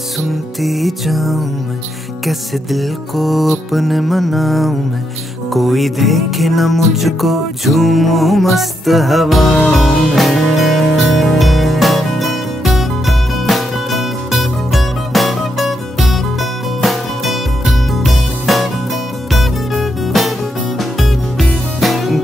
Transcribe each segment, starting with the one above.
सुनती जाऊँ मैं। कैसे दिल को अपने मनाऊं मैं। कोई देखे ना मुझको, झूमो मस्त हवाओं में।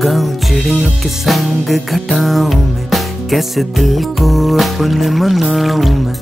गाँव चिड़ियों के संग घटाऊं मैं। कैसे दिल को मनाऊं मैं।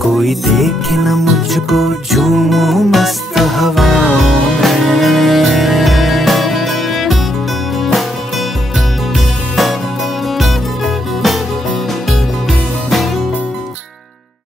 कोई देखे ना मुझको झूमू मस्त हवा।